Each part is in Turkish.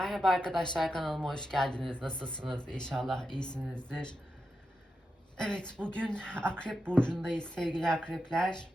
Merhaba arkadaşlar kanalıma hoş geldiniz. Nasılsınız? İnşallah iyisinizdir. Evet bugün Akrep Burcu'ndayız sevgili akrepler.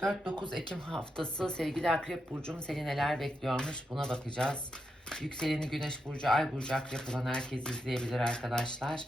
4-9 Ekim haftası sevgili Akrep Burcu'm seni neler bekliyormuş buna bakacağız. Yükseleni Güneş Burcu, Ay Burcu Akrep olan herkes izleyebilir arkadaşlar.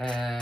Ee,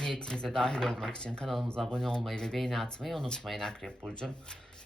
niyetinize dahil olmak için kanalımıza abone olmayı ve beğeni atmayı unutmayın Akrep Burcu'm.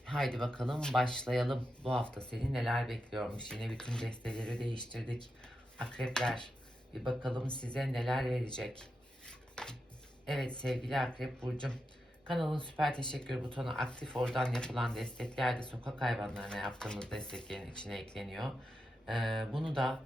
Haydi bakalım başlayalım. Bu hafta seni neler bekliyormuş. Yine bütün desteleri değiştirdik. Akrepler bir bakalım size neler verecek. Evet sevgili Akrep Burcum. Kanalın süper teşekkür butonu aktif. Oradan yapılan destekler de sokak hayvanlarına yaptığımız desteklerin içine ekleniyor. Ee, bunu da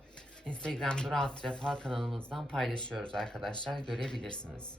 Instagram Dural Trafal kanalımızdan paylaşıyoruz arkadaşlar. Görebilirsiniz.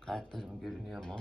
Kartlarım görünüyor mu?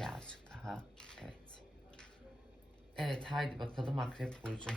Birazcık daha. Evet. Evet haydi bakalım Akrep Burcu.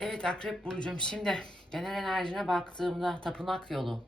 Evet Akrep Burcu'm şimdi genel enerjine baktığımda tapınak yolu.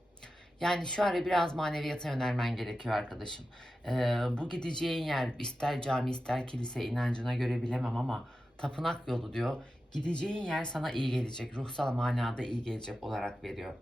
Yani şu ara biraz maneviyata yönelmen gerekiyor arkadaşım. Ee, bu gideceğin yer ister cami ister kilise inancına göre bilemem ama tapınak yolu diyor. Gideceğin yer sana iyi gelecek. Ruhsal manada iyi gelecek olarak veriyor.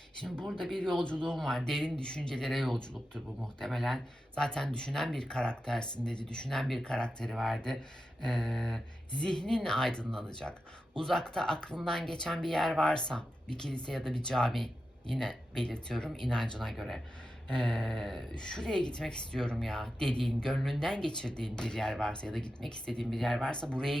Şimdi burada bir yolculuğum var. Derin düşüncelere yolculuktur bu muhtemelen. Zaten düşünen bir karaktersin dedi. Düşünen bir karakteri vardı. Ee, zihnin aydınlanacak. Uzakta aklından geçen bir yer varsa bir kilise ya da bir cami yine belirtiyorum inancına göre. Ee, şuraya gitmek istiyorum ya dediğin, gönlünden geçirdiğin bir yer varsa ya da gitmek istediğin bir yer varsa buraya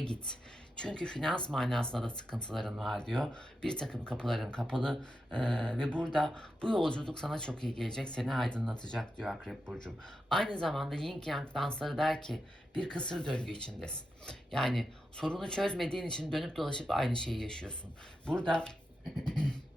git. Çünkü finans manasında da sıkıntıların var diyor. Bir takım kapıların kapalı ee, ve burada bu yolculuk sana çok iyi gelecek, seni aydınlatacak diyor Akrep Burcu'm. Aynı zamanda Yin Yang dansları der ki bir kısır döngü içindesin. Yani sorunu çözmediğin için dönüp dolaşıp aynı şeyi yaşıyorsun. Burada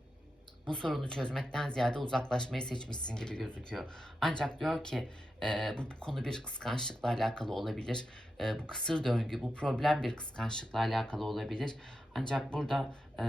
bu sorunu çözmekten ziyade uzaklaşmayı seçmişsin gibi gözüküyor. Ancak diyor ki e, bu konu bir kıskançlıkla alakalı olabilir. E, bu kısır döngü, bu problem bir kıskançlıkla alakalı olabilir. Ancak burada e,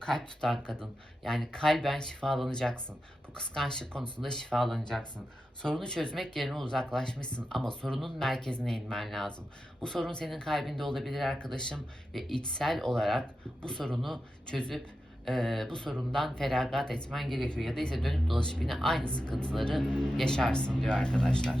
kalp tutan kadın yani kalben şifalanacaksın. Bu kıskançlık konusunda şifalanacaksın. Sorunu çözmek yerine uzaklaşmışsın ama sorunun merkezine inmen lazım. Bu sorun senin kalbinde olabilir arkadaşım ve içsel olarak bu sorunu çözüp e, bu sorundan feragat etmen gerekiyor. Ya da ise dönüp dolaşıp yine aynı sıkıntıları yaşarsın diyor arkadaşlar.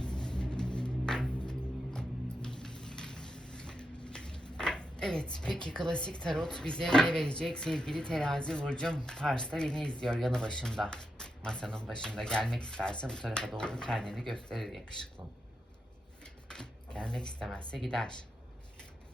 Evet, peki klasik tarot bize ne verecek sevgili terazi burcum? Pars'ta beni izliyor yanı başında. Masanın başında gelmek isterse bu tarafa doğru kendini gösterir yakışıklım. Gelmek istemezse gider.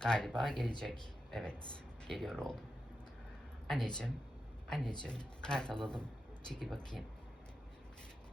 Galiba gelecek. Evet, geliyor oğlum. Anneciğim, anneciğim kart alalım. Çekil bakayım.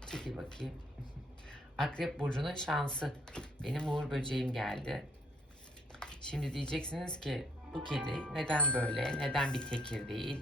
Çekil bakayım. Akrep burcunun şansı. Benim uğur böceğim geldi. Şimdi diyeceksiniz ki bu kedi neden böyle, neden bir tekir değil?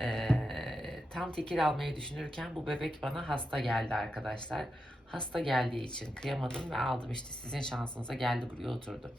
Ee, tam tekir almayı düşünürken bu bebek bana hasta geldi arkadaşlar. Hasta geldiği için kıyamadım ve aldım işte sizin şansınıza geldi buraya oturdu.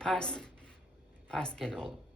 Pars, Pars gel oğlum.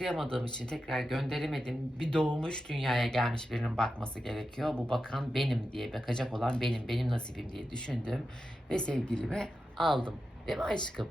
Kıyamadığım için tekrar gönderemedim. Bir doğmuş dünyaya gelmiş birinin bakması gerekiyor. Bu bakan benim diye, bakacak olan benim, benim nasibim diye düşündüm. Ve sevgilime aldım. Değil mi aşkım?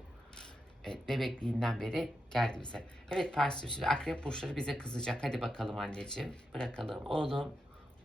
Evet bebekliğinden beri geldi bize. Evet Pars'cığım şimdi akrep burçları bize kızacak. Hadi bakalım anneciğim. Bırakalım. Oğlum.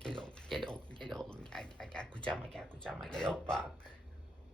Gel oğlum. Gel oğlum. Gel oğlum. Gel gel gel. Kucağıma gel. Kucağıma gel. Hoppa.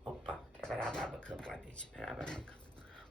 Hoppa. Beraber bakalım anneciğim. Beraber bakalım.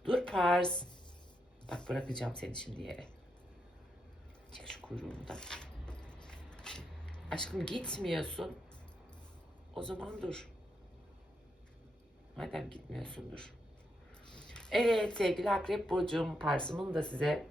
Dur Pars. Bak bırakacağım seni şimdi yere. Çek şu kuyruğunu. Aşkım gitmiyorsun. O zaman dur. Madem gitmiyorsun dur. Evet sevgili Akrep Burcu'm Parsım'ın da size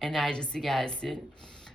enerjisi gelsin.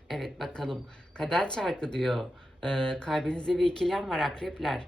Evet bakalım. Kader çarkı diyor. Ee, kalbinizde bir ikilem var akrepler.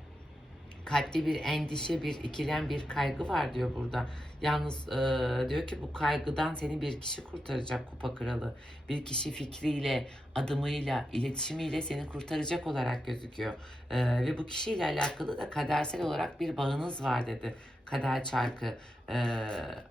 Kalpte bir endişe, bir ikilem, bir kaygı var diyor burada. Yalnız e, diyor ki bu kaygıdan seni bir kişi kurtaracak kupa kralı. Bir kişi fikriyle, adımıyla, iletişimiyle seni kurtaracak olarak gözüküyor. E, ve bu kişiyle alakalı da kadersel olarak bir bağınız var dedi. Kader çarkı. Ee,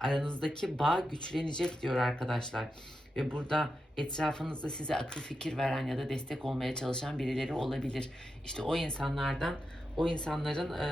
aranızdaki bağ güçlenecek diyor arkadaşlar. Ve burada etrafınızda size akıl fikir veren ya da destek olmaya çalışan birileri olabilir. İşte o insanlardan, o insanların e,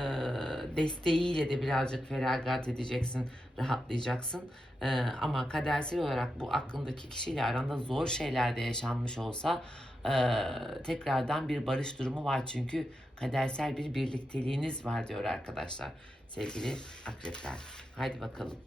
desteğiyle de birazcık feragat edeceksin, rahatlayacaksın. E, ama kadersel olarak bu aklındaki kişiyle aranda zor şeyler de yaşanmış olsa e, tekrardan bir barış durumu var. Çünkü kadersel bir birlikteliğiniz var diyor arkadaşlar. Sevgili akrepler. Haydi bakalım.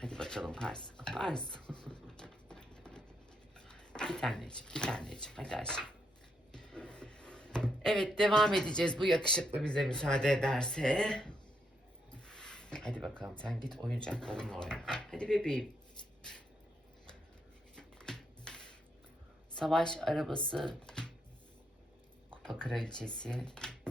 Hadi bakalım Pars. Pars. bir taneciğim, bir taneciğim. Hadi aşkım. Evet devam edeceğiz. Bu yakışıklı bize müsaade ederse. Hadi bakalım sen git oyuncaklarınla oyna. Hadi bebeğim. Savaş arabası. Kupa kraliçesi.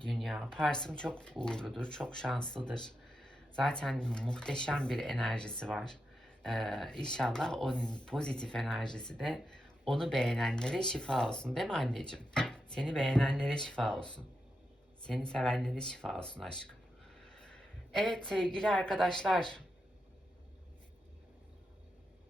Dünya. Pars'ım çok uğurludur, çok şanslıdır. Zaten muhteşem bir enerjisi var. Ee, inşallah onun pozitif enerjisi de onu beğenenlere şifa olsun değil mi anneciğim? Seni beğenenlere şifa olsun. Seni sevenlere şifa olsun aşkım. Evet sevgili arkadaşlar.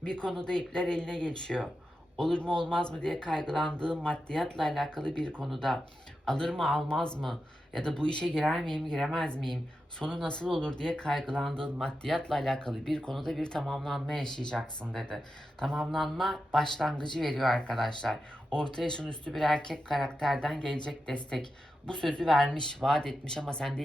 Bir konuda ipler eline geçiyor. Olur mu olmaz mı diye kaygılandığım maddiyatla alakalı bir konuda alır mı almaz mı ya da bu işe girer miyim giremez miyim sonu nasıl olur diye kaygılandığın maddiyatla alakalı bir konuda bir tamamlanma yaşayacaksın dedi. Tamamlanma başlangıcı veriyor arkadaşlar. Orta yaşın üstü bir erkek karakterden gelecek destek. Bu sözü vermiş, vaat etmiş ama sende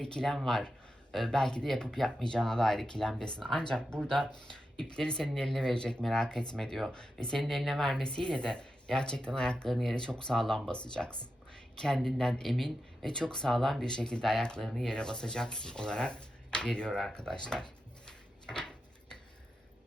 ikilem var. Ee, belki de yapıp yapmayacağına dair ikilemdesin. Ancak burada ipleri senin eline verecek merak etme diyor. Ve senin eline vermesiyle de gerçekten ayaklarını yere çok sağlam basacaksın. Kendinden emin ve çok sağlam bir şekilde ayaklarını yere basacaksın olarak veriyor arkadaşlar.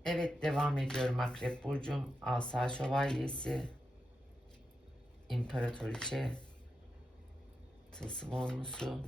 Evet devam ediyorum Akrep Burcum. Asa Şövalyesi. İmparatoriçe. Tılsım onlusu.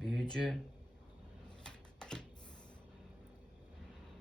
Büyücü.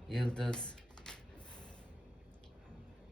Yıldız.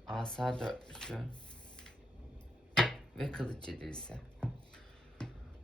Asa dörtlüsü. Ve kılıç yedilisi.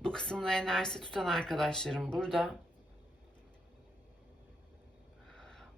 Bu kısımda enerjisi tutan arkadaşlarım burada.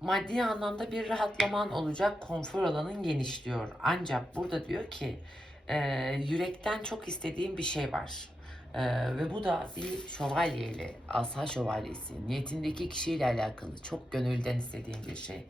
Maddi anlamda bir rahatlaman olacak, konfor alanın genişliyor. Ancak burada diyor ki e, yürekten çok istediğim bir şey var. E, ve bu da bir şövalyeyle, asa şövalyesi, niyetindeki kişiyle alakalı çok gönülden istediğim bir şey.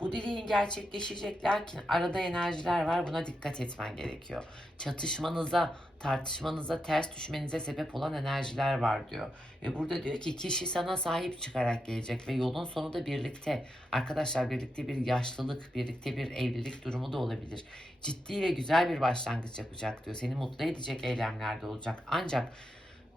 Bu dileğin gerçekleşecek lakin arada enerjiler var buna dikkat etmen gerekiyor. Çatışmanıza, tartışmanıza, ters düşmenize sebep olan enerjiler var diyor. Ve burada diyor ki kişi sana sahip çıkarak gelecek ve yolun sonu da birlikte. Arkadaşlar birlikte bir yaşlılık, birlikte bir evlilik durumu da olabilir. Ciddi ve güzel bir başlangıç yapacak diyor. Seni mutlu edecek eylemlerde olacak. Ancak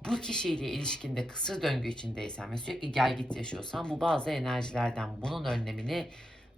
bu kişiyle ilişkinde kısır döngü içindeysen ve sürekli gel git yaşıyorsan bu bazı enerjilerden bunun önlemini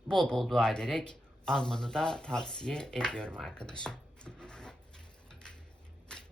bol bol dua ederek almanı da tavsiye ediyorum arkadaşım.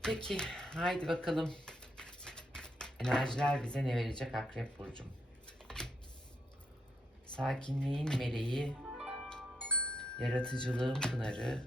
Peki haydi bakalım. Enerjiler bize ne verecek Akrep Burcum? Sakinliğin meleği, yaratıcılığın pınarı,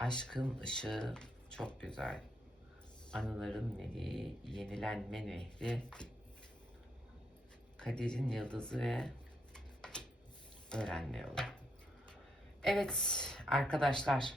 aşkın ışığı çok güzel. Anıların meleği, yenilenme nehri, kaderin yıldızı ve öğrenme. Evet arkadaşlar.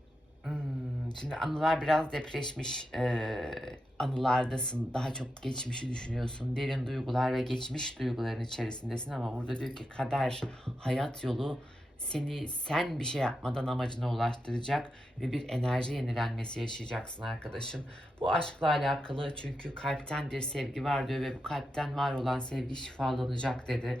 Hmm, şimdi anılar biraz depreşmiş. Ee, anılardasın. Daha çok geçmişi düşünüyorsun. Derin duygular ve geçmiş duyguların içerisindesin ama burada diyor ki kader, hayat yolu seni sen bir şey yapmadan amacına ulaştıracak ve bir enerji yenilenmesi yaşayacaksın arkadaşım. Bu aşkla alakalı çünkü kalpten bir sevgi var diyor ve bu kalpten var olan sevgi şifalanacak dedi.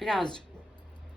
Birazcık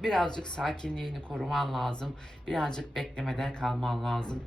birazcık sakinliğini koruman lazım. Birazcık beklemeden kalman lazım.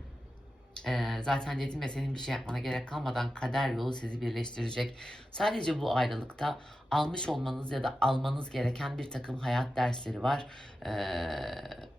Ee, zaten dedim ya senin bir şey yapmana gerek kalmadan kader yolu sizi birleştirecek. Sadece bu ayrılıkta almış olmanız ya da almanız gereken bir takım hayat dersleri var. Ee,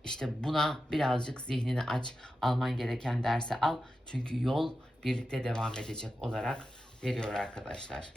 işte buna birazcık zihnini aç, alman gereken dersi al. Çünkü yol birlikte devam edecek olarak veriyor arkadaşlar.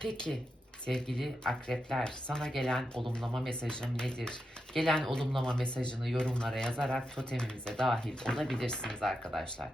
Peki sevgili akrepler sana gelen olumlama mesajım nedir? Gelen olumlama mesajını yorumlara yazarak totemimize dahil olabilirsiniz arkadaşlar.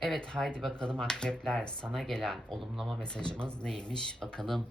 Evet haydi bakalım akrepler sana gelen olumlama mesajımız neymiş bakalım.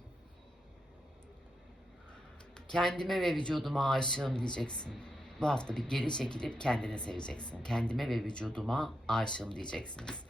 Kendime ve vücuduma aşığım diyeceksin. Bu hafta bir geri çekilip kendini seveceksin. Kendime ve vücuduma aşığım diyeceksiniz.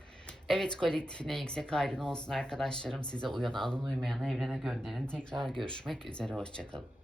Evet kolektifin en yüksek ayrını olsun arkadaşlarım. Size uyanı alın uymayanı evrene gönderin. Tekrar görüşmek üzere. Hoşçakalın.